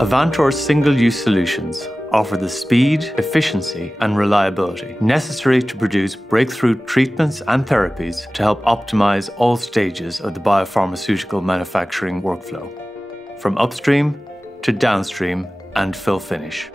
Avantor's single use solutions offer the speed, efficiency, and reliability necessary to produce breakthrough treatments and therapies to help optimize all stages of the biopharmaceutical manufacturing workflow, from upstream to downstream and fill finish.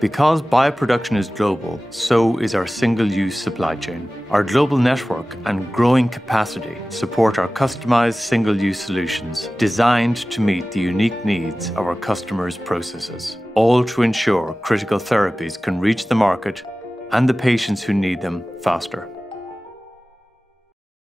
Because bioproduction is global, so is our single-use supply chain. Our global network and growing capacity support our customized single-use solutions designed to meet the unique needs of our customers' processes, all to ensure critical therapies can reach the market and the patients who need them faster.